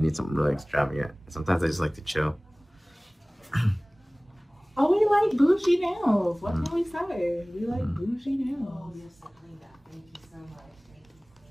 need something really extravagant. Sometimes I just like to chill. Oh, we like bougie nails. What Mm. can we say? We like Mm. bougie nails.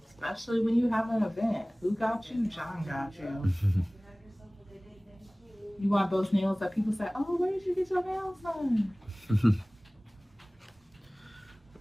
Especially when you have an event. Who got you? John got you. You want those nails that people say, oh, where did you get your nails done?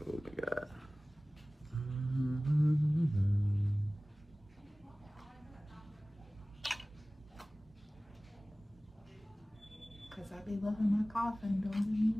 Oh my god. Because I be loving my coffin, don't get me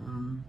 wrong.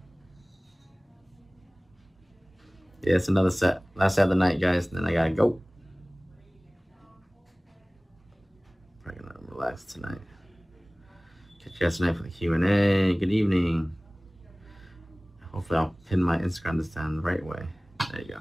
Yeah, it's another set. Last set of the night, guys. Then I gotta go. Probably gonna relax tonight. Catch you guys tonight for the Q and A. Good evening. Hopefully, I'll pin my Instagram this time the right way. There you go.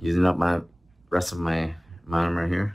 Using up my rest of my monomer here.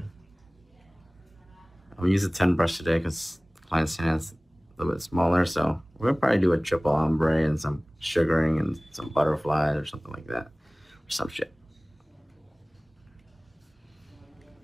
I'm gonna use a 10 brush today because client's hand's a little bit smaller. So we're gonna probably do a triple ombre and some sugaring and some butterflies or something like that, or some shit.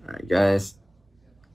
All right, guys.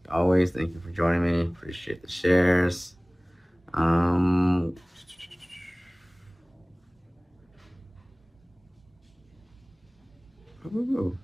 Always, thank you for joining me. Appreciate the shares. Um, ooh.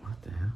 What the hell?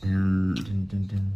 Dun, dun, dun.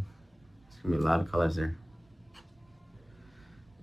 It's gonna be a lot of colors there.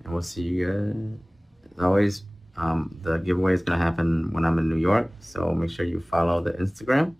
And we'll see you guys. As always, um, the giveaway is gonna happen when I'm in New York, so make sure you follow the Instagram.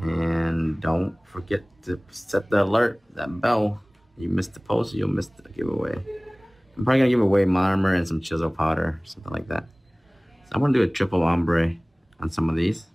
And don't forget to set the alert, that bell. You missed the post, you'll miss the giveaway. I'm probably gonna give away monomer and some chisel powder, something like that. So I'm gonna do a triple ombre on some of these.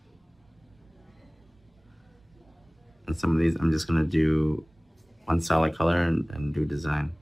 And some of these I'm just gonna do one solid color and, and do design.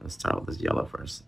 Let's start with this yellow first.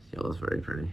This yellow's very pretty.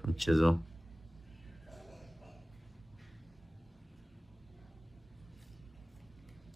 From Chisel.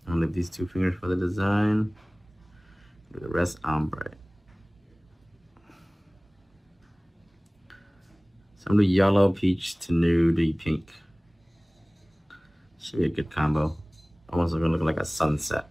I'm gonna leave these two fingers for the design. Do the rest ombre. So I'm gonna do yellow, peach to nude, pink. Should be a good combo. Almost gonna look like a sunset.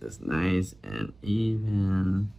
That's nice and even.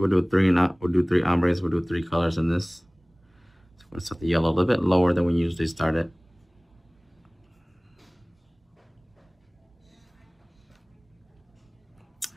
We'll do three and we'll do three ombres. We'll do three colors in this. So we're gonna set the yellow a little bit lower than we usually start it.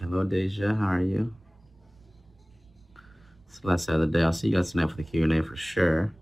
Hello, Deja. How are you? It's the last set of the day. I'll see you guys tonight for the Q and A for sure.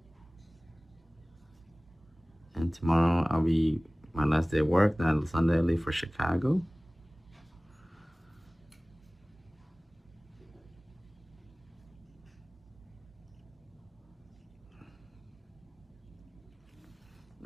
And tomorrow I'll be my last day of work. Then Sunday I leave for Chicago.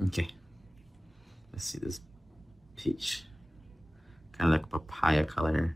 Okay. Let's see this peach. Kind of like papaya color.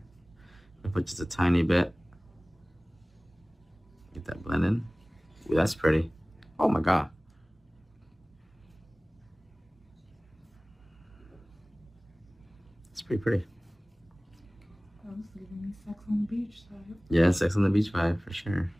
I put just a tiny bit. Get that blend in. Ooh, that's pretty. Oh my god. It's pretty pretty. That was giving me sex on the beach side. Yeah, Sex on the Beach vibe for sure.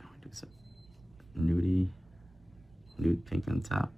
I want to do some nudie, nude pink on top.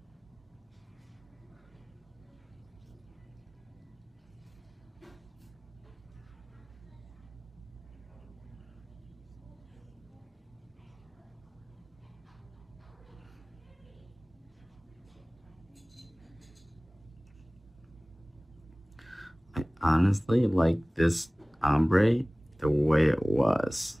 I honestly like this ombre the way it was.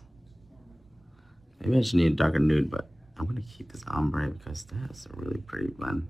Maybe I should need a darker nude, but I'm gonna keep this ombre because that's a really pretty blend.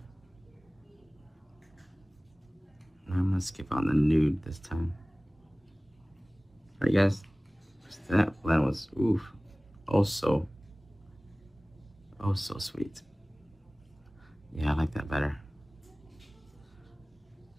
I'm gonna skip on the nude this time. Alright guys, that blend was oof, oh so, oh so sweet. Yeah, I like that better.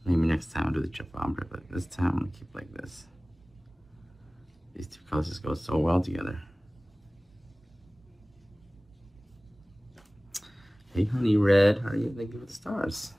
Maybe next time I'll do the triple ombre, but this time I'm gonna keep like this. These two colors just go so well together. Hey, honey red, how are you? Thank you the stars.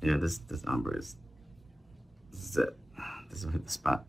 Yeah, this this ombre is this is it. Will hit the spot.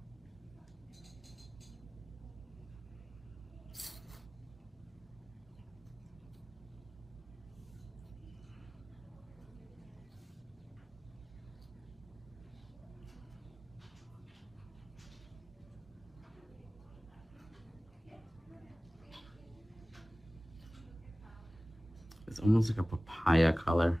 It's almost like a papaya color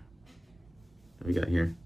that we got here.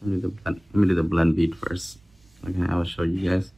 Let me do the blend. Let me do the blend bead first. Okay, I will show you guys.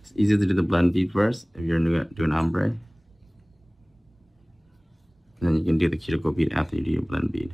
It's easy to do the blend bead first if you're new doing ombre. And then you can do the cuticle bead after you do your blend bead.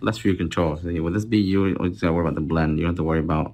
Less for your control. So with this bead, you just gotta worry about the blend. You don't have to worry about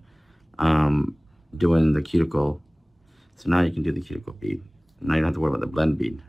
um, doing the cuticle. So now you can do the cuticle bead. Now you don't have to worry about the blend bead.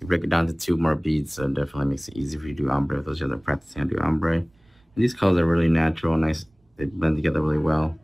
You break it down to two more beads, so it definitely makes it easy for you to do ombre. Those are the practicing how to do ombre. And these colors are really natural, nice. They blend together really well.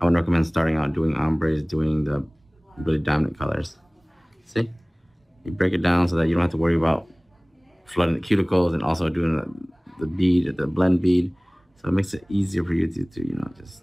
I would recommend starting out doing ombres, doing the really dominant colors. See? You break it down so that you don't have to worry about flooding the cuticles and also doing the, the bead, the blend bead. So it makes it easier for you to, to you know, just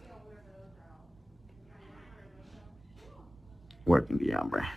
work in the ombre.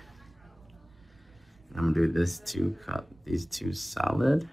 I'm gonna do this two cut these two solid.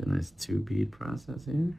A nice two bead process here.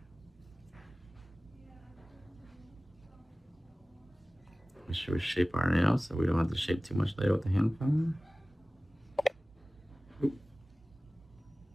Make sure we shape our nails so we don't have to shape too much later with the hand file.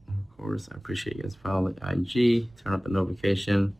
Of course, I appreciate you guys follow the IG, turn up the notification,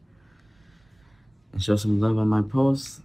and show some love on my posts.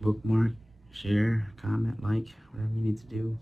Bookmark, share, comment, like, whatever you need to do.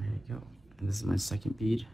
There you go. And this is my second bead.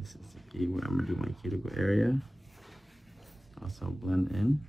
This is the where I'm gonna do my cuticle area. Also blend in.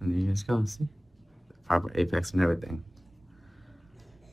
And there you guys go, see? The proper apex and everything.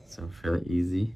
So fairly easy.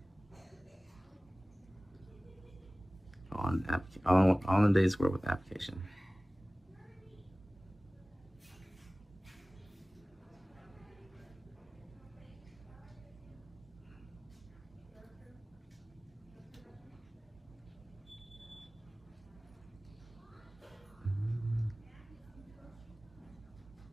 On app all, in days work with application.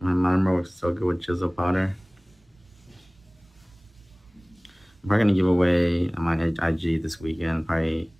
My monomer works so good with chisel powder. I'm probably gonna give away my IG this weekend, probably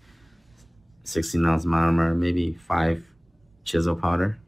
16 ounce monomer, maybe five chisel powder.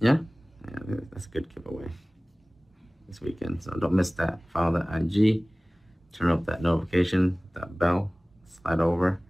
Yeah, yeah, that's a good giveaway this weekend. So don't miss that. Follow the IG, turn up that notification, that bell, slide over,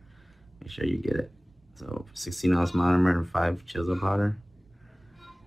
make sure you get it. So 16 ounce monomer and five chisel powder.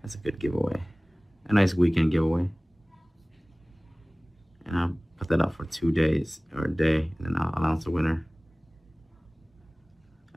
That's a good giveaway. A nice weekend giveaway. And I'll put that up for two days or a day, and then I'll announce the winner.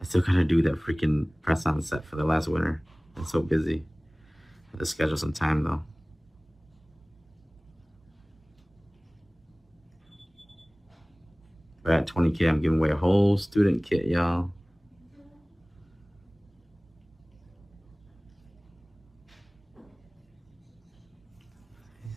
I still gotta do that freaking press on set for the last winner. I'm so busy. I have to schedule some time though. We're at 20k. I'm giving away a whole student kit, y'all.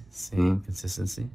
Same consistency.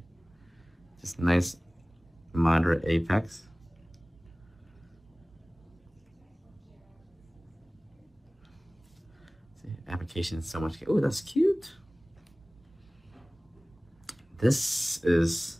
Just nice moderate apex. See, application is so much. Oh, that's cute. This is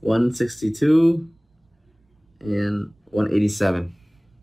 162 and 187.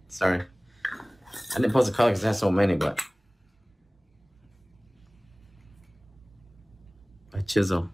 Sorry. I didn't post the color because I have so many, but a Chisel.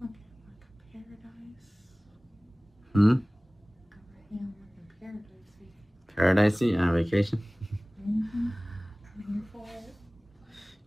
Looking like a paradise. Hmm? Yeah, looking paradisey. Paradisey on vacation. Mm-hmm. I'm here for it.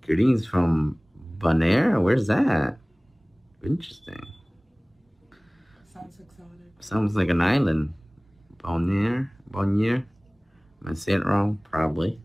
Greetings from Bonaire. Where's that? Interesting. Sounds exotic. Sounds like an island. Bonaire. Bonaire. Am I saying it wrong? Probably.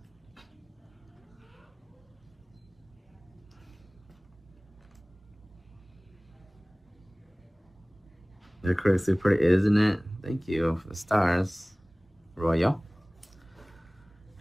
They're crazy pretty, isn't it? Thank you for the stars, Royal.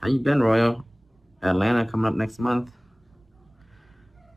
How you been, Royal? Atlanta coming up next month.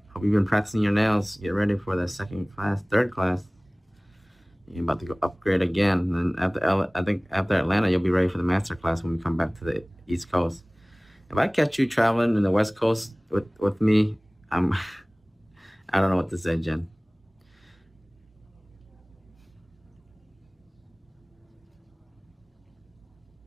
Hope you've been practicing your nails. Get ready for the second class, third class. You're about to go upgrade again. And then after L- I think after Atlanta, you'll be ready for the master class when we come back to the East Coast. If I catch you traveling in the West Coast with with me, I'm I don't know what to say, Jen.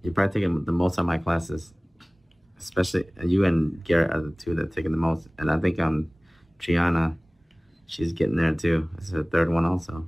You're probably taking the most of my classes, especially you and Garrett are the two that are taking the most, and I think um, Triana, she's getting there too. Is her third one also.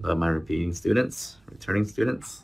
Love my repeating students, returning students.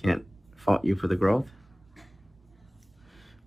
Can't fault you for the growth.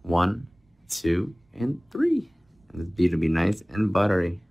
One, two, and three. And this bead will be nice and buttery.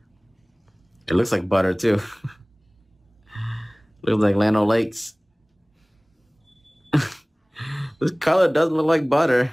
It looks like butter too. looks like Land Lakes. this color doesn't look like butter.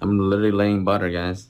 I'm literally laying butter, guys.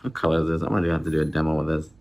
What color is this? I'm gonna have to do a demo with this.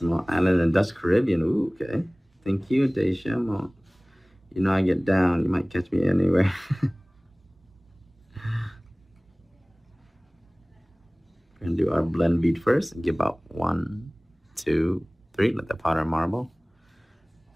Small island in Dutch Caribbean. Ooh, okay. Thank you, Deschamps. You know I get down. You might catch me anywhere. We're gonna do our blend bead first give up one, two, three. Let the powder marble.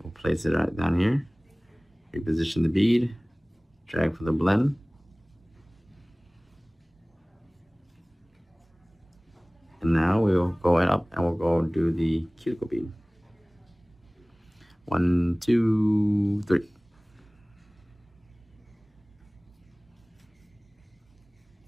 We'll place it right down here. Reposition the bead. Drag for the blend. And now we'll go up and we'll go do the cuticle bead. One, two, three.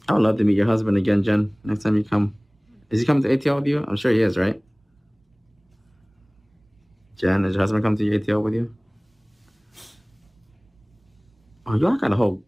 I would love to meet your husband again, Jen. Next time you come. Is he coming to ATL with you? I'm sure he is, right? Jen, is your husband come to ATL with you? Oh, y'all got a whole,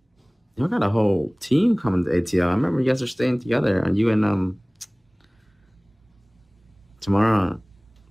y'all got a whole team coming to ATL. I remember you guys are staying together, and you and um, tomorrow,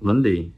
Lundy.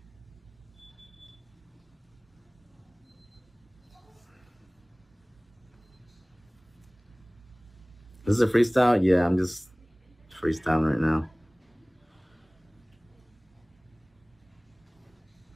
This is a freestyle. Yeah, I'm just freestyling right now.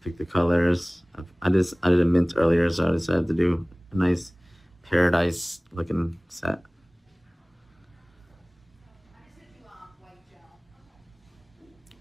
Pick the colors. I- I just I did a mint earlier, so I decided to do a nice paradise looking set.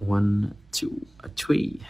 One, to a tree.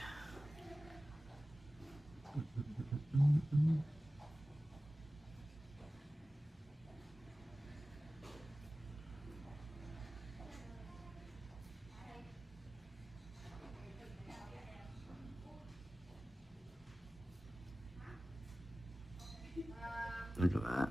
Look at that.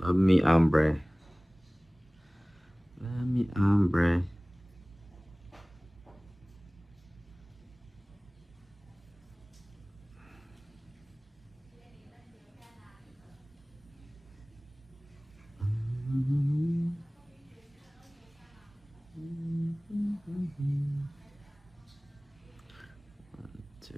Love me, ombre. Love me, ombre.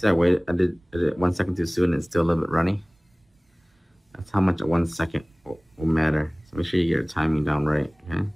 Said I waited. I did, I did one second too soon and it's still a little bit runny. That's how much one second will, will matter. So make sure you get your timing down right. Okay.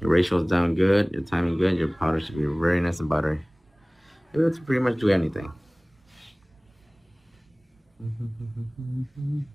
Your ratio is down good. Your timing good. Your powder should be very nice and buttery. You're able to pretty much do anything.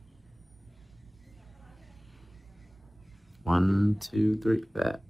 One, two, three. That.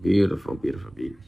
Beautiful, beautiful, beautiful.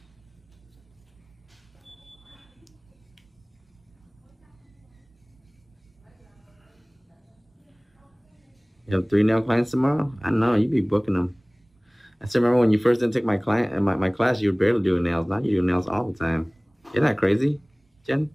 You have three nail clients tomorrow? I know, you'd be booking them. I still remember when you first didn't take my client and my, my class, you were barely doing nails. Now you do nails all the time. Isn't that crazy, Jen?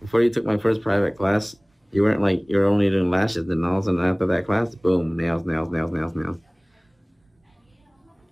Before you took my first private class, you weren't like you were only doing lashes, and all of a sudden after that class, boom, nails, nails, nails, nails, nails.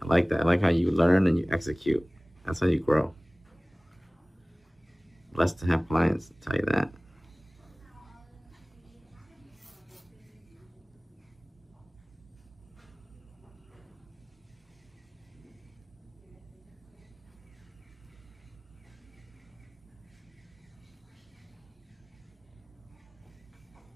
I like that. I like how you learn and you execute. That's how you grow. Blessed to have clients, I'll tell you that.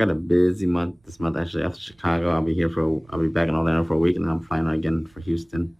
Got a busy month this month. Actually, after Chicago, I'll be here for. I'll be back in Orlando for a week, and then I'm flying out again for Houston.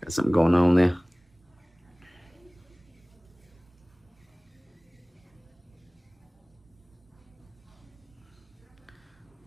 Got something going on there.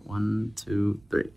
One, two, three.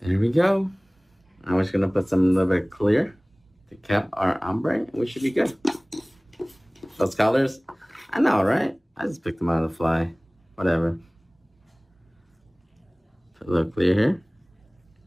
There we go. We're just gonna put some little bit clear to cap our ombre, we should be good. Those colors, I know, right? I just picked them out of the fly. Whatever. Put a little clear here.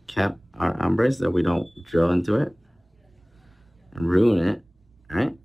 Cap our ombre so we don't drill into it and ruin it, right?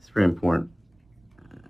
It's very important.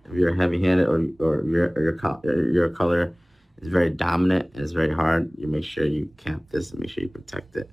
If you're heavy-handed or or your your your color is very dominant and it's very hard, you make sure you cap this and make sure you protect it.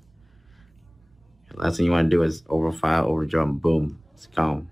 The last thing you want to do is overfile, overdraw, and boom, it's gone.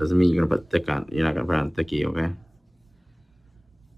Doesn't mean you're gonna put thick on. You're not gonna put on thicky, okay?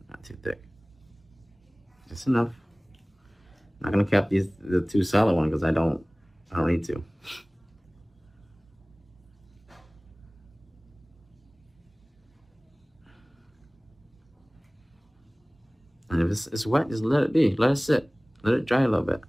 Not too thick. Just enough. I'm not gonna cap these the two solid one because I don't I don't need to. And if it's, it's wet, just let it be. Let it sit. Let it dry a little bit.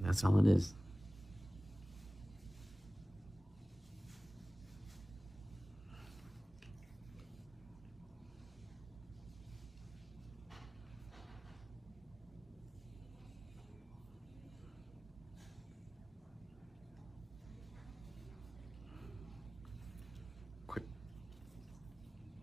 That's all it is.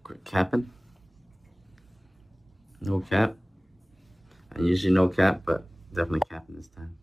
Quick, capping. No cap. I usually no cap, but definitely capping this time.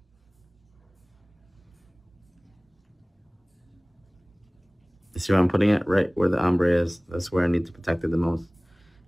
You see where I'm putting it? Right where the ombre is. That's where I need to protect it the most.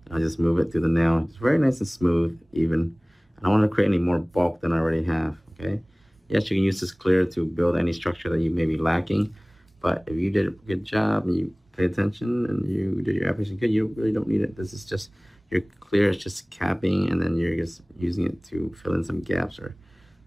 And I just move it through the nail. It's very nice and smooth, even. I don't want to create any more bulk than I already have, okay? Yes, you can use this clear to build any structure that you may be lacking. But if you did a good job and you pay attention and you did your application good, you really don't need it. This is just, you're clear it's just capping and then you're just using it to fill in some gaps or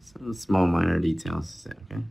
some small minor details, okay?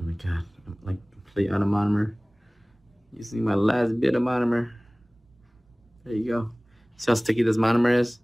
Oh my god, I'm complete out of monomer. Using my last bit of monomer. There you go. See how sticky this monomer is?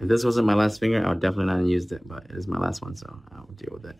If this wasn't my last finger, I would definitely not have used it, but it is my last one, so I'll deal with it.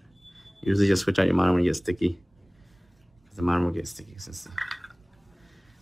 Usually just switch out your monomer when you get sticky. Because the monomer will get sticky. Since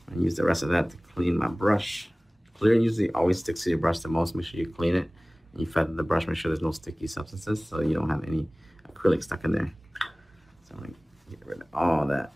gonna use the rest of that to clean my brush. Clear usually always sticks to your brush the most. Make sure you clean it. And you feather the brush, make sure there's no sticky substances so you don't have any acrylic stuck in there. So I'm get rid of all that.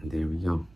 And there we go.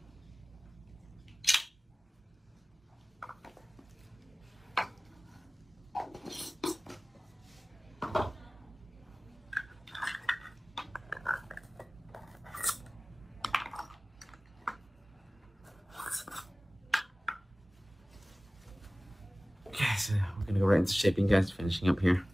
Okay, so we're gonna go right into shaping, guys. Finishing up here.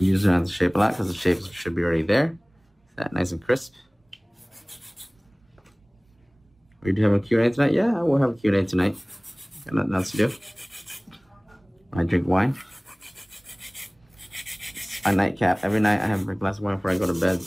You usually don't have to shape a lot because the shape should be already there. That nice and crisp. We do have a Q&A tonight? Yeah, we'll have a Q&A tonight. Got nothing else to do. I drink wine. My nightcap. Every night I have a glass of wine before I go to bed.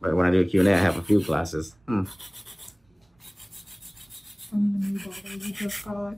But when I do a Q&A, I have a few glasses. Hmm. From the new bottle you just got.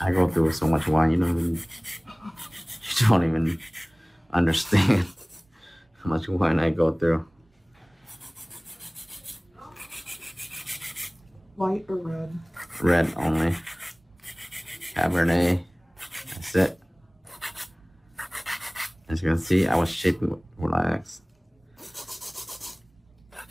I go through so much wine, you don't even, you don't even understand how much wine I go through. White or red? Red only. Cabernet. That's it. As you can see, I was shaping with relax.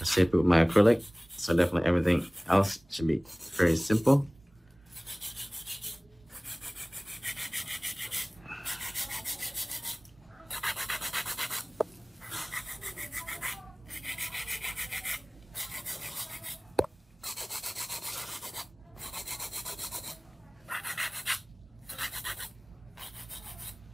I shape it with my acrylic, so definitely everything else should be very simple.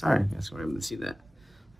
Sorry, I guys were able to see that.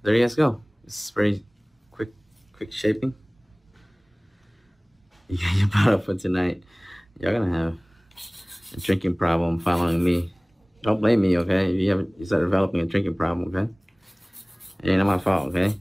There you guys go. It's very quick, quick shaping. Yeah, You your bottle for tonight. Y'all gonna have a drinking problem following me. Don't blame me, okay? If you haven't, you start developing a drinking problem, okay? It ain't my fault, okay?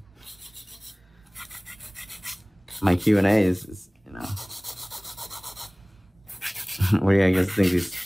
my Q and A is, is, you know, what do you guys think these?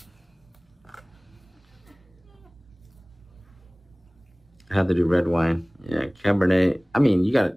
Had to do red wine. Yeah, Cabernet. I mean, you got,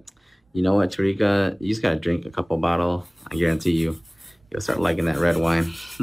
you know what, Tarika, you just gotta drink a couple bottle. I guarantee you, you'll start liking that red wine.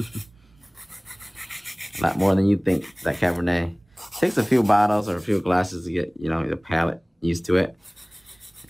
a lot more than you think. That Cabernet takes a few bottles or a few glasses to get, you know, the palate used to it.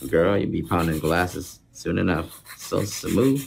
Girl, you'll be pounding glasses soon enough. So smooth.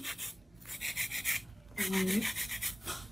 Mm-hmm.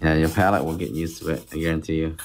Yeah, your palate will get used to it. I guarantee you.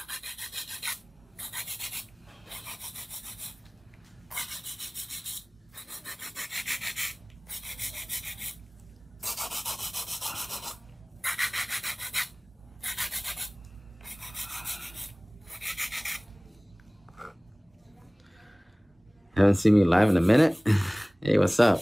Haven't seen me live in a minute. hey, what's up?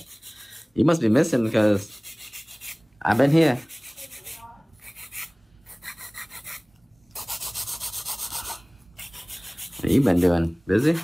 You must be missing because I've been here. What you been doing? Busy?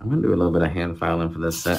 I'm gonna do a little bit of hand filing for this set.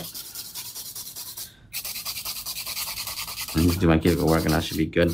And just do my cuticle work and I should be good.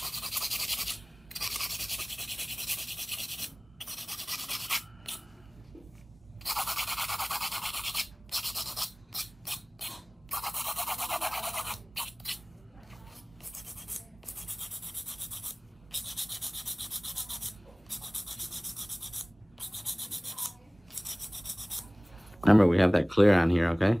Remember, we have that clear on here, okay?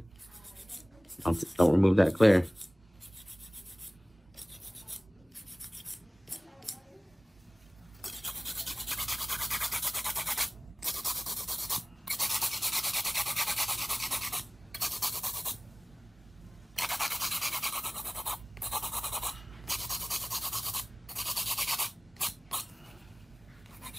Don't, don't remove that clear.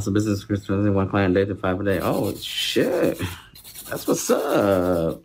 Also business Christmas one client a day to five a day. Oh shit. That's what's up.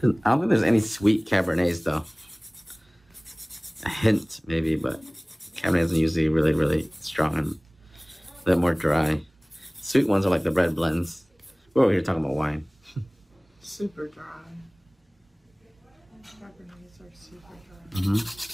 I don't think there's any sweet Cabernets though. A hint maybe, but Cabernets are usually really, really strong and a bit more dry. Sweet ones are like the red blends. We're over here talking about wine. Super dry. Cabernets are super dry. Mm-hmm.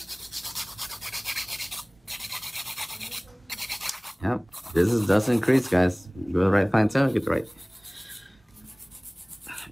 Yep, business does increase, guys. Go to the right clientele, get the right.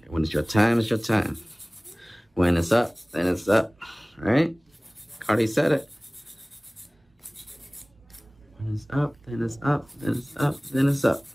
When it's your time, it's your time. When it's up, then it's up, right? Cardi said it. When it's up, then it's up, then it's up, then it's up.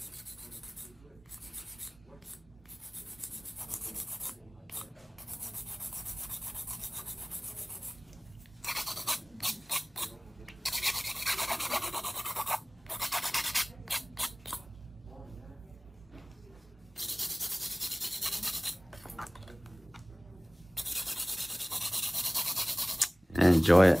and enjoy it.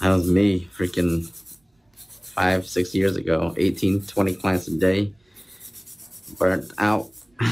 That was me freaking five, six years ago, 18, 20 clients a day, burnt out.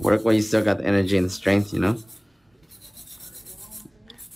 Work while you still got the energy and the strength, you know?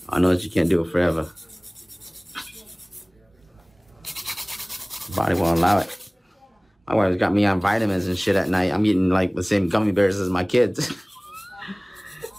I know that you can't do it forever. Body won't allow it. My wife's got me on vitamins and shit at night. I'm eating like the same gummy bears as my kids.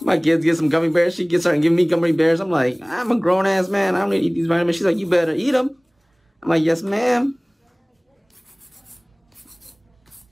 my kids get some gummy bears. She gets her and give me gummy bears. I'm like, I'm a grown ass man. I don't need to eat these vitamins. She's like, you better eat them. I'm like, yes, ma'am.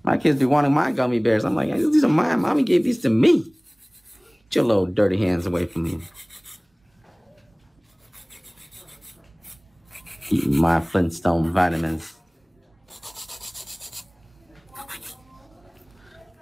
My kids be wanting my gummy bears. I'm like, these are mine. Mommy gave these to me. Get your little dirty hands away from me. Eating my Flintstone vitamins.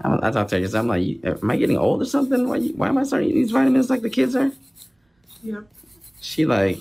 I, I talked to her. because I'm like, am I getting old or something? Why, why am I starting eating these vitamins like the kids are? Yep. She like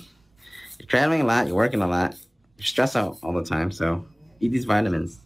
you're traveling a lot, you're working a lot, you're stressed out all the time, so eat these vitamins.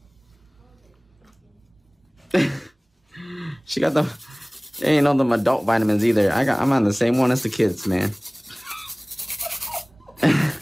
she got the they ain't on them adult vitamins either. I got I'm on the same one as the kids, man.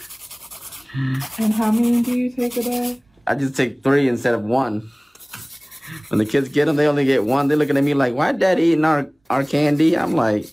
And how many do you take a day? I just take three instead of one. When the kids get them, they only get one. They're looking at me like, "Why, Dad eating our our candy?" I'm like,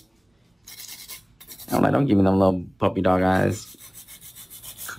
I'm like, don't give me them little puppy dog eyes.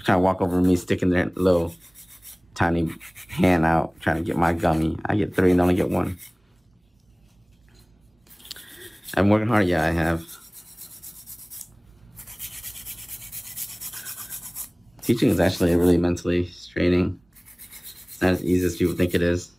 Trying to walk over me, sticking their little tiny hand out, trying to get my gummy. I get three and only get one. I'm working hard. Yeah, I have. Teaching is actually really mentally straining. It's not as easy as people think it is.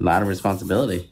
A lot of responsibility.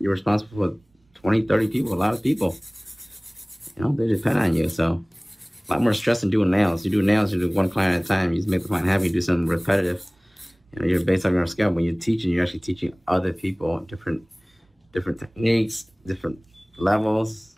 You're responsible for 20, 30 people, a lot of people. You know, they depend on you. So a lot more stress than doing nails. You do nails, you do one client at a time. You just make the client happy, you do something repetitive. You know, you're based on your skill. When you're teaching, you're actually teaching other people different different techniques, different levels.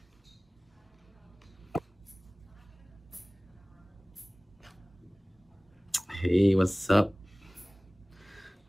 Hey, what's up?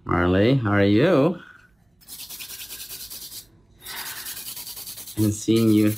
Marley, how are you? Haven't seen you.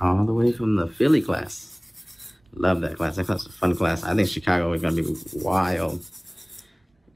All the way from the Philly class. Love that class. That class is a fun class. I think Chicago is gonna be wild.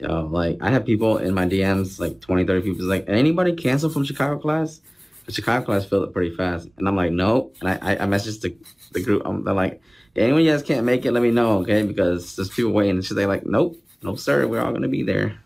Yo, like I have people in my DMs, like 20, 30 people, like anybody cancel from Chicago class? The Chicago class filled up pretty fast. And I'm like, no. And I, I, I messaged the, the group. Um, they're like, anyone you guys can't make it, let me know, okay? Because there's people waiting. And she's like, nope, no sir, we're all gonna be there.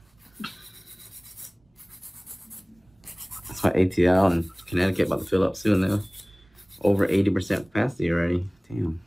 That's why ATL and Connecticut about to fill up soon though. Over 80% capacity already. Damn.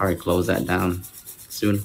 All right, close that down soon.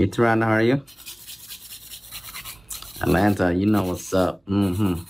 Hey, Toronto, how are you? Atlanta, you know what's up. Mm-hmm.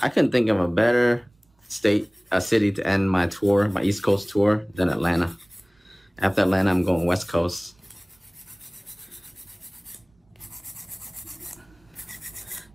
I couldn't think of a better state, a city to end my tour, my East Coast tour, than Atlanta. After Atlanta, I'm going West Coast.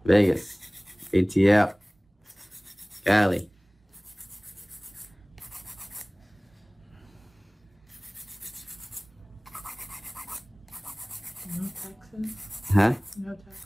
Vegas, ATL, Cali. No Texas. Huh? No Texas.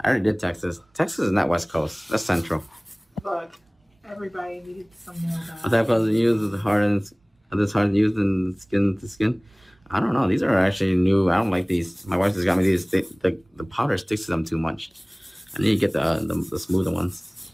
I already did Texas. Texas is not West Coast. That's Central. But everybody needed some nail What type of use is hardened? Are this hard used in skin to skin? I don't know. These are actually new. I don't like these. My wife just got me these. They, the the powder sticks to them too much. I need to get the uh, the, the smoother ones.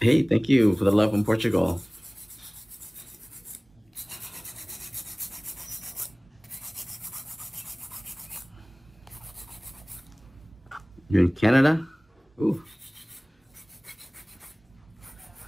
Hey, thank you for the love from Portugal. You're in Canada? Ooh.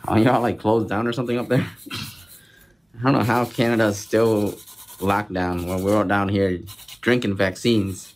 Oh, Are y'all like closed down or something up there? I don't know how Canada's still locked down when we're all down here drinking vaccines.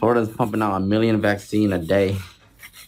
Florida's pumping out a million vaccine a day.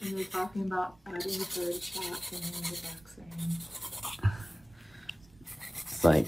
And they're talking about adding a third shot in the vaccine. It's like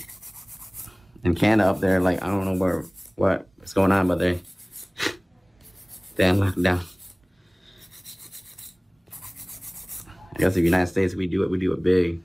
in Canada up there, like I don't know where what's going on, but they damn locked down. I guess in the United States, we do it, we do it big.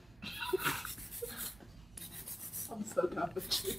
I'm so done with you.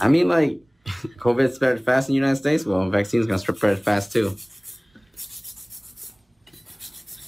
I mean, like, COVID spread fast in the United States. Well, vaccines gonna spread fast too.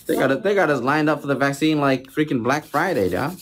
They got it. They got us lined up for the vaccine like freaking Black Friday, dog.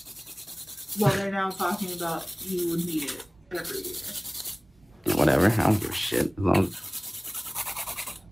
Well, they're now talking about you would need it every year. Whatever. I don't give a shit. As long as,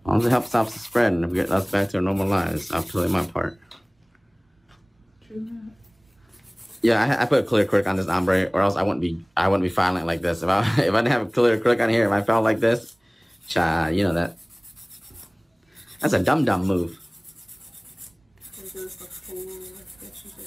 as it helps stop the spread and we get us back to our normal lives, I'll play my part. True. Yeah, I, I put a clear crick on this ombre, or else I wouldn't be. I wouldn't be filing like this. If I if I didn't have a clear crick on here, if I felt like this, cha, you know that. That's a dumb dumb move.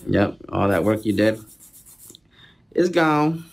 Yep, all that work you did is gone.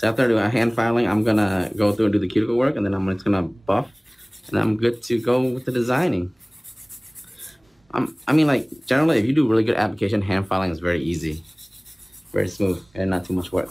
So after I do a hand filing, I'm gonna go through and do the cuticle work, and then I'm just gonna buff, and I'm good to go with the designing. Um, I mean, like generally, if you do really good application, hand filing is very easy, very smooth, and not too much work.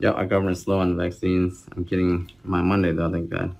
Yep, our government's slow on the vaccines. I'm getting my Monday though, thank God.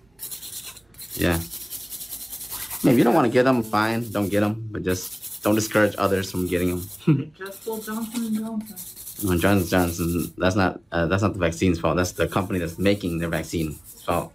Yeah. I mean, if you don't want to get them, fine, don't get them, but just don't discourage others from getting them. Just pull Johnson and Johnson. When Johnson Johnson, that's not uh, that's not the vaccine's fault. That's the company that's making their vaccine's fault.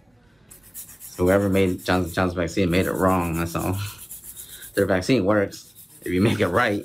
So whoever made Johnson Johnson's vaccine made it wrong. That's all. Their vaccine works if you make it right.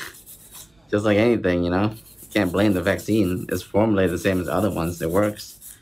Just like anything, you know, you can't blame the vaccine. It's formulated the same as the other ones. It works.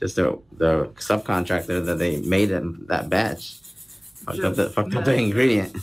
Just the the subcontractor that they made it that batch fucked up the fucked up the ingredient.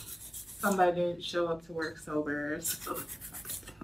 Somebody didn't show up to work sober. So.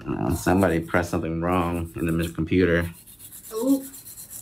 Uh, somebody pressed something wrong in the computer. Ooh.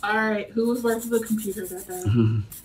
All right. Who was working the computer that day?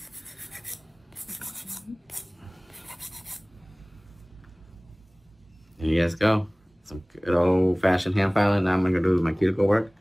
There you guys go. Some good old fashioned hand filing. Now I'm gonna do my cuticle work.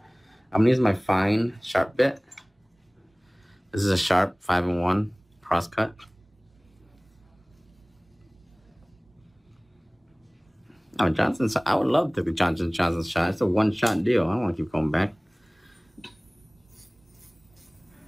I'm gonna use my fine sharp bit. This is a sharp five and one cross cut. Oh, Johnson, so I would love to take the Johnson Johnson shot. It's a one shot deal. I don't want to keep going back.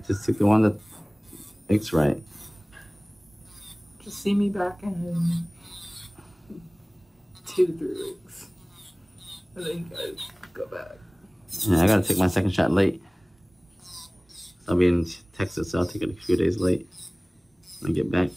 Just take the one that thinks right. Just see me back in um, two to three weeks. And then you guys go back. Yeah, I gotta take my second shot late. I'll be in Texas, so I'll take it a few days late when I get back.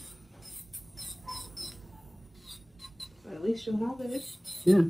But at least you'll have it. Yeah.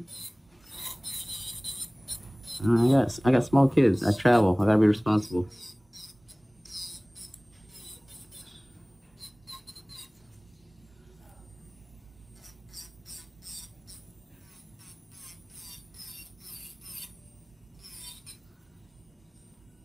Uh, I got I got small kids. I travel. I gotta be responsible.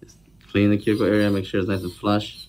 Just clean the cuticle area. Make sure it's nice and flush,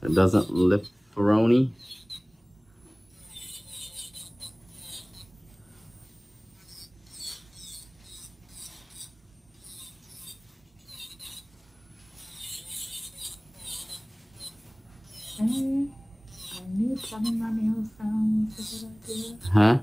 so it doesn't lip Ferroni. And I knew cutting my nails sound was a good idea. Huh?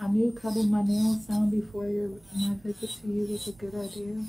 I knew cutting my nails down before your my visit to you was a good idea.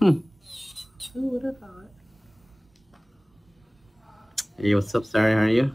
Hmm. Who would have thought? Hey, what's up, Sorry, How are you?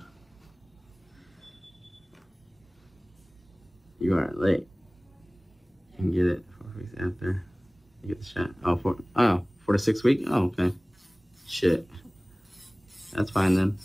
You are late. You can get it four weeks after you get the shot. Oh, four, oh, four to six week? Oh, okay. Shit. That's fine then.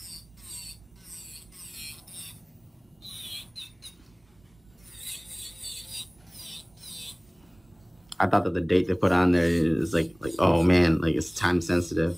I thought that the date they put on there is like, like, oh man, like it's time sensitive.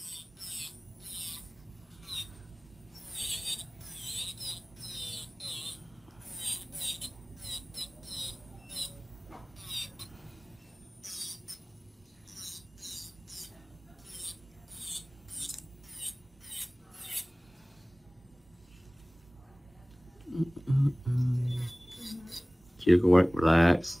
Cuticle work, relax.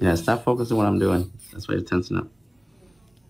Yeah, stop focusing on what I'm doing. That's why you're tensing up.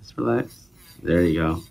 Just relax. There you go.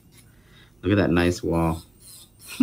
Look at that nice wall.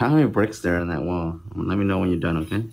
Count how many bricks there in that wall. Let me know when you're done, okay?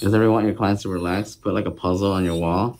Does everyone want your clients to relax? Put like a puzzle on your wall.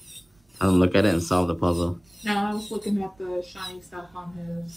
Have them look at it and solve the puzzle. No, I was looking at the shiny stuff on his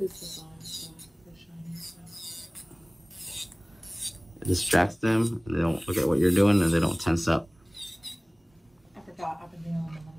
It distracts them and they don't look at what you're doing and they don't tense up. I forgot I've been dealing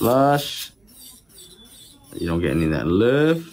flush. You don't get any of that lift.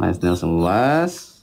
Nice nails and last.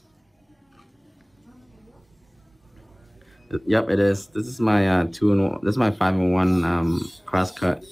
Yep, it is. This is my uh, two and one. This is my five and one um, cross cut.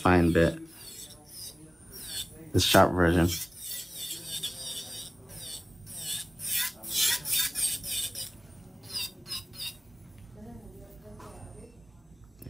Fine bit. The sharp version.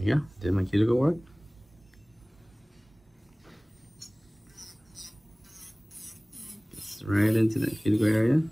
Go. Did my cuticle work? Gets right into that cuticle area.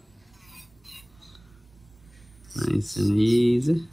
Nice and easy.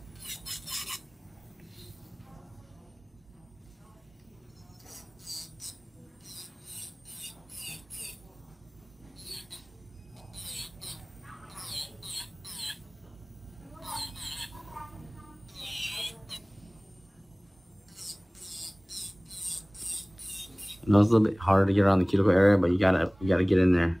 I know it's a little bit harder to get around the cuticle area, but you gotta you gotta get in there.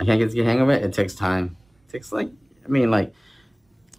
I can't get the hang of it. It takes time. It takes like I mean like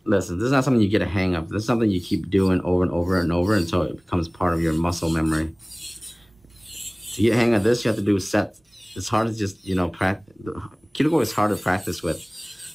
listen, this is not something you get a hang of. This is something you keep doing over and over and over until it becomes part of your muscle memory. To get hang of this, you have to do sets. It's hard to just, you know, practice. Cuticle is hard to practice with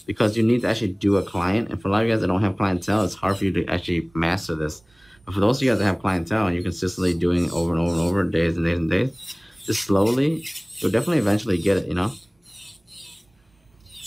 because you need to actually do a client. And for a lot of you guys that don't have clientele, it's hard for you to actually master this. But for those of you guys that have clientele and you're consistently doing it over and over and over, days and days and days, just slowly, you'll definitely eventually get it, you know?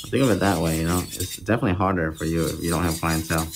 Think of it that way, you know? It's definitely harder for you if you don't have clientele.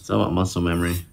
It's all about muscle memory.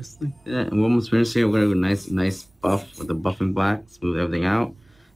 That. And we're almost finished here. We're gonna go nice, nice buff with the buffing block, smooth everything out.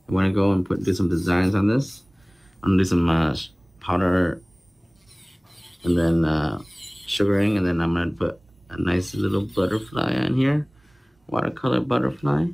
I wanna go and put do some designs on this. I'm gonna do some uh, powder and then uh, sugaring, and then I'm gonna put a nice little butterfly on here, watercolor butterfly.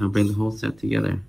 I'll bring the whole set together.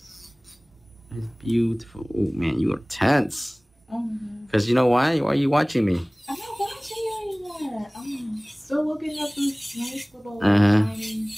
It's beautiful. Oh man, you are tense. Oh my god. Cause you know why? Why are you watching me? I'm not watching you anymore. I'm still looking at this nice little Uh-huh. tiny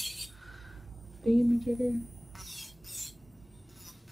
thingamajigger.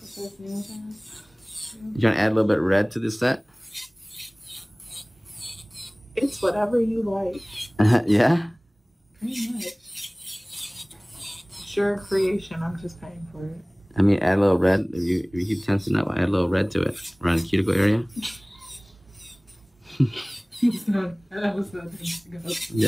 That says nail tag. You want to add a little bit of red to this set? It's whatever you like, yeah. pretty much. It's your creation. I'm just paying for it. I mean, add a little red. If you if you keep tensing up, add a little red to it around the cuticle area. You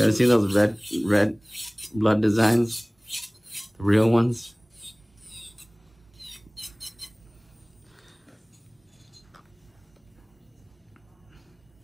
ever see those red red blood designs? The real ones?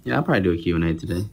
Yeah, I'll probably do a Q&A today.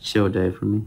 Chill day for me.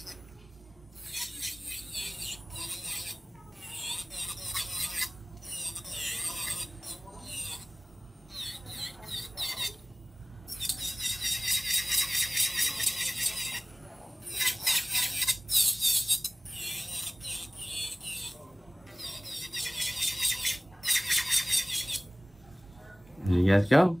There you guys go.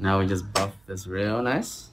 Now we just buff this real nice.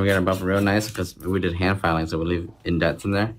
And we got our buff real nice because we did hand filing, so we leave indents in there.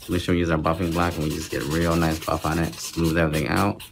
So make sure we use our buffing block and we just get real nice buff on it, smooth everything out.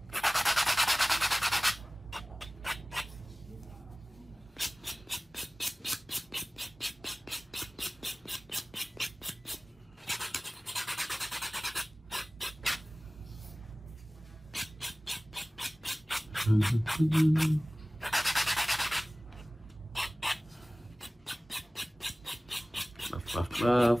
Up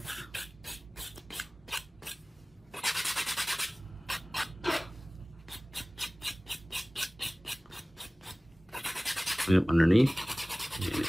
underneath,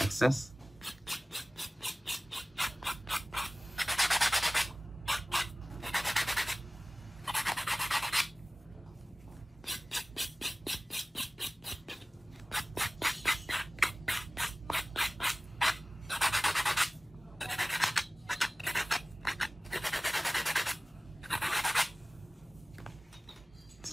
excess.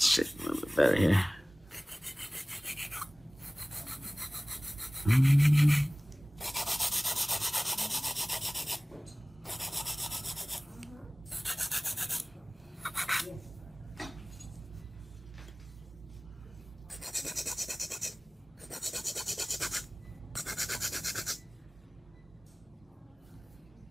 Shit, a little bit better here.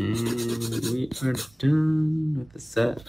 And we are done with the set.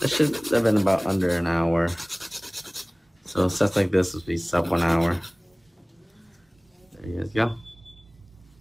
That should have been about under an hour. So sets like this would be sub one hour. There you go.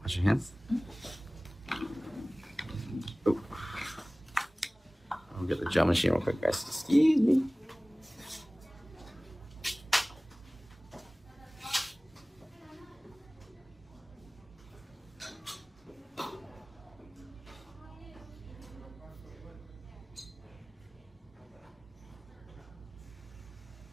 Wash your hands. Oh. I'll get the gel machine real quick, guys. Excuse me.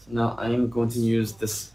So now I'm going to use this.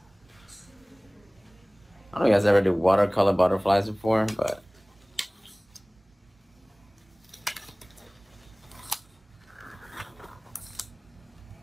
I don't know if you guys ever did watercolor butterflies before, but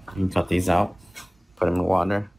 you can cut these out, put them in water.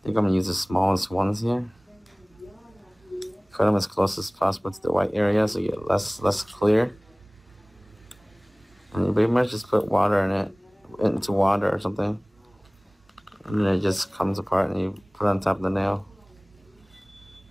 I think I'm gonna use the smallest ones here. Cut them as close as possible to the white area so you get less less clear. And you pretty much just put water in it, into water or something. And then it just comes apart and you put on top of the nail.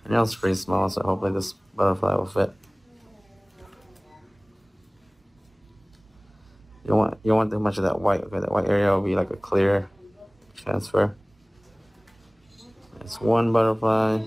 The nail's pretty small, so hopefully this butterfly will fit. You don't want you don't want too much of that white. Okay, that white area will be like a clear transfer. It's one butterfly.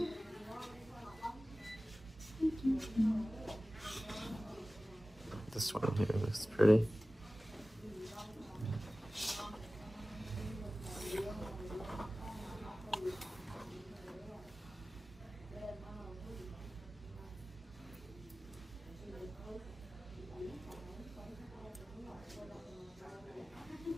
This one here looks pretty.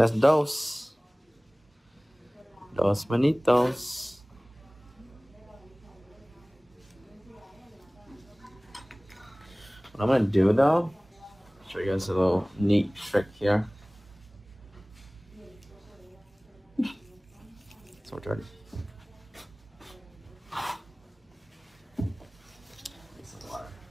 That's dos. Dos manitos. What I'm gonna do though Show you guys a little neat trick here. So dirty.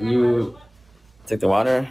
You take the water,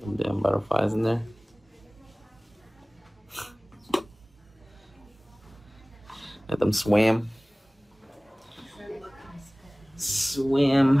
them damn butterflies in there. Let them swim. Swim.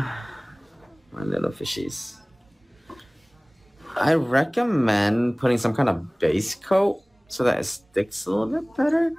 My little fishies. I recommend putting some kind of base coat so that it sticks a little bit better.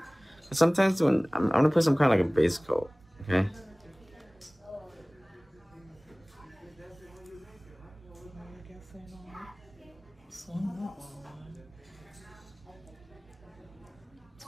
Sometimes when I'm, I'm gonna put some kind of like a base coat, okay?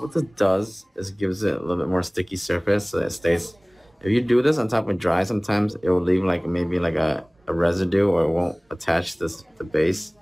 What this does is gives it a little bit more sticky surface so it stays. If you do this on top of dry, sometimes it will leave like maybe like a, a residue or it won't attach this the base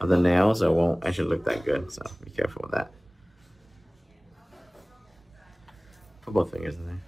of the nail, so it won't actually look that good. So be careful with that. Put both fingers in there.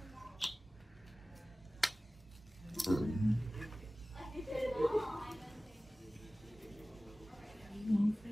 No fish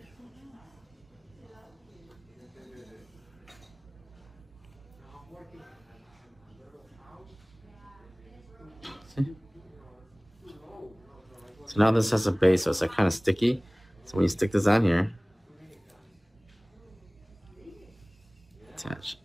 So now this has a base, so it's like kind of sticky. So when you stick this on here, attach.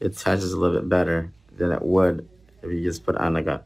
It attaches a little bit better than it would if you just put on like a.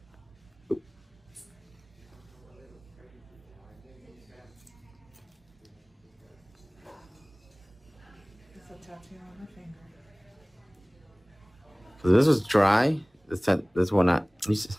It's a tattoo on my finger. So this was dry. This tat, this one not.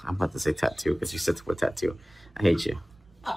I'm about to say tattoo because you said the word tattoo. I hate you.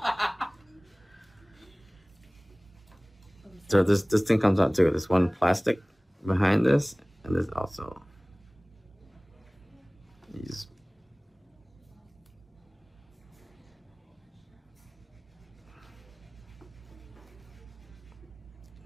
So this this thing comes out too. This one plastic behind this, and this also. Just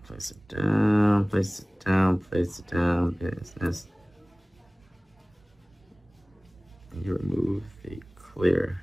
place it down, place it down, place it down. Yes, yes. And you remove the clear.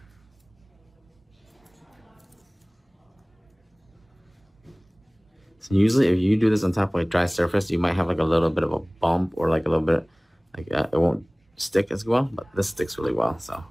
So usually, if you do this on top of a dry surface, you might have like a little bit of a bump or like a little bit, like uh, it won't stick as well. But this sticks really well. So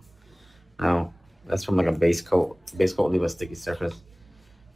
now that's from like a base coat. Base coat will leave a sticky surface.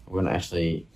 We're gonna actually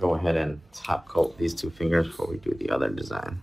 go ahead and top coat these two fingers before we do the other design.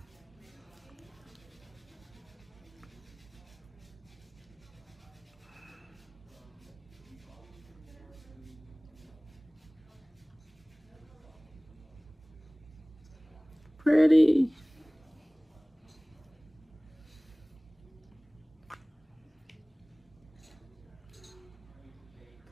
Pretty.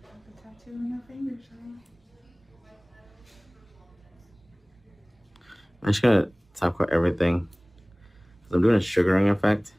Like a tattoo on my finger, Charlotte. I'm just gonna top coat everything. 'Cause I'm doing a sugaring effect.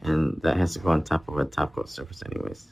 And that has to go on top of a top coat surface anyways.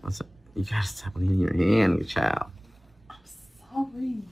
What's up? You gotta stop leaning your hand, child. I'm sorry.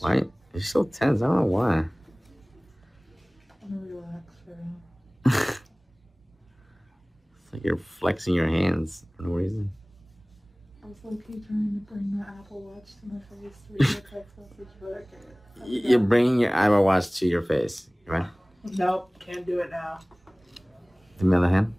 Why? You're so tense. I don't know why. I'm gonna relax for now. It's like you're flexing your hands for no reason. I was like, hey, trying to bring my Apple Watch to my face to read a text message, but I can't. I Y- forgot. You're bringing your Apple watch to your face, right? Nope, can't do it now. The other hand.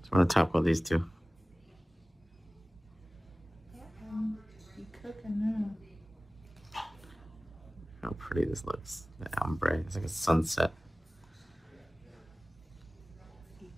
Just want to top coat these two. Um, cooking now? How pretty this looks. The ombre. It's like a sunset. You cooking? mm, mm, mm, mm, mm.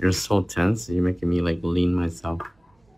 You're so tense. You're making me like lean myself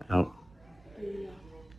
out.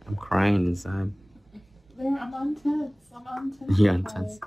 Yeah. I'm crying inside. There, I'm untense. I'm untense. You're intense.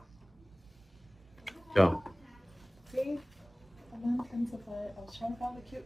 Go. See? I'm untensified. I was trying to find the cute,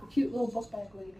the cute little book bag lady.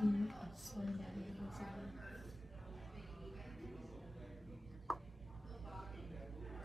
Dude, I swear that it was a-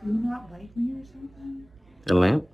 Do you not like me or something? The lamp?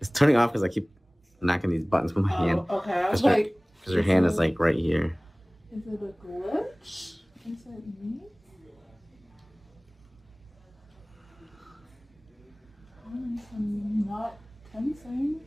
It's turning off because I keep knocking these buttons with my oh, hand. Oh, okay. I was like, Because your hand is like right here. is it a glitch? Is it me? Honest, I'm not tensing.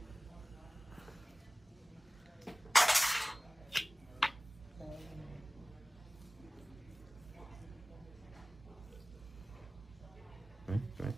Right, right.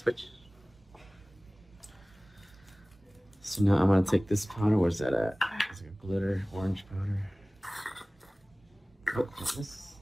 Switch. So now I'm gonna take this powder. Where's that at? It's like a glitter orange powder. Nope, not this.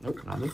Nope, not this.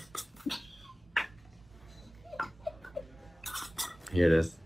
Here it is.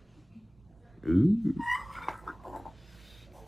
Ooh.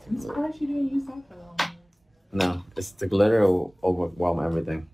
I'm surprised you didn't use that for long. No, it's the glitter will overwhelm everything.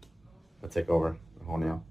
It'll take over the whole nail.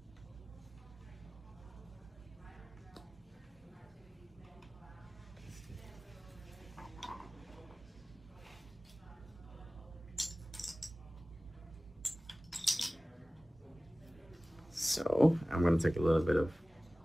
I'm take a little bit of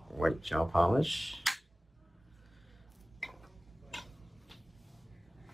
white gel polish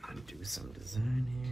and do some design here.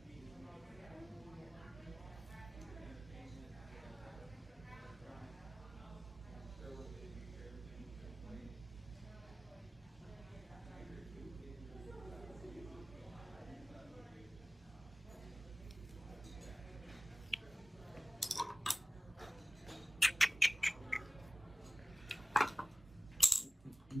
Oh,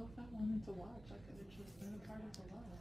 if I wanted to watch, I could have just been a part of the live.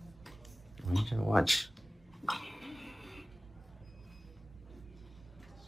Why don't you watch?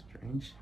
Strange.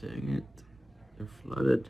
Dang it. They're flooded.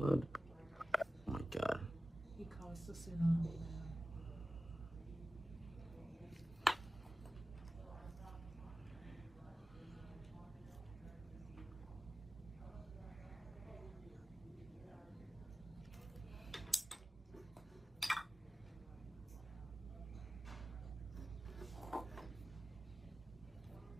They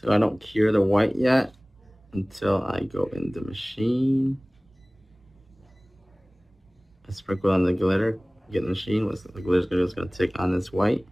So I don't cure the white yet until I go in the machine. I sprinkle on the glitter, get the machine. What's the glitter is going to take on this white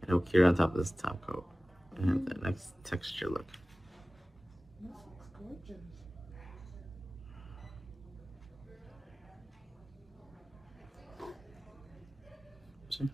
and it'll cure on top of this top coat and have that next texture look. Gorgeous. See?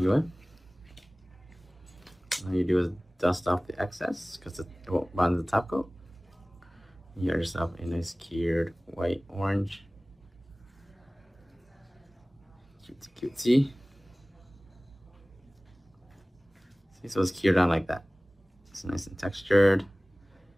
You in? All you do is dust off the excess because it won't bond the top coat. You got yourself a nice cured white orange. Cutesy cutesy. See, so it's cured on like that. It's nice and textured.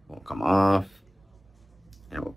Won't come off. And it will,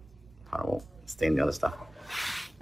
won't stain the other stuff.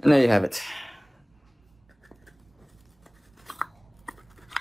And there you have it.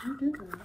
Who did that?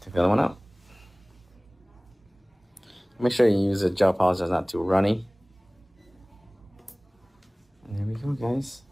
Take the other one out. Make sure you use a gel polish that's not too runny. And there we go, guys.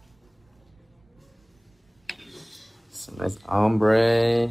Some nice ombre.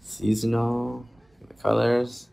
Seasonal. The colors.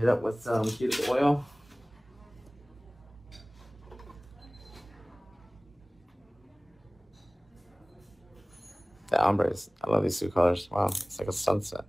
Hit up with um, some cuticle oil. The ombres. I love these two colors. Wow, it's like a sunset.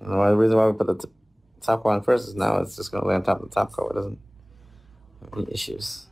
And the reason why we put the top coat on first is now it's just going to lay on top of the top coat. It doesn't have any issues.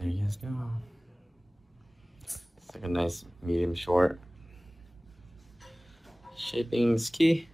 There you guys go. It's like a nice medium short. Shaping's key.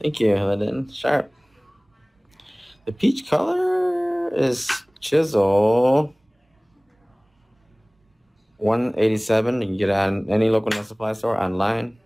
Thank you, Linden. Sharp. The peach color is chisel. 187. You can get it at any local nail supply store online.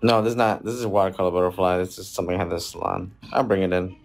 No, this is not. This is watercolor butterfly. This is something I have this salon. I'll bring it in.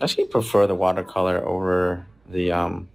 I actually prefer the watercolor over the um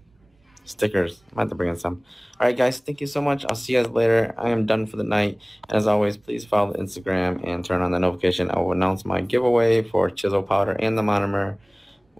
stickers. I might have to bring in some. All right, guys. Thank you so much. I'll see you guys later. I am done for the night. And as always, please follow the Instagram and turn on the notification. I will announce my giveaway for chisel powder and the monomer.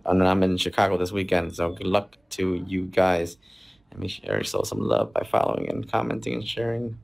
And I'm in Chicago this weekend, so good luck to you guys. And make sure you show some love by following and commenting and sharing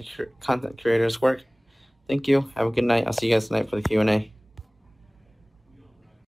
the content creators' work. Thank you. Have a good night. I'll see you guys tonight for the Q and A.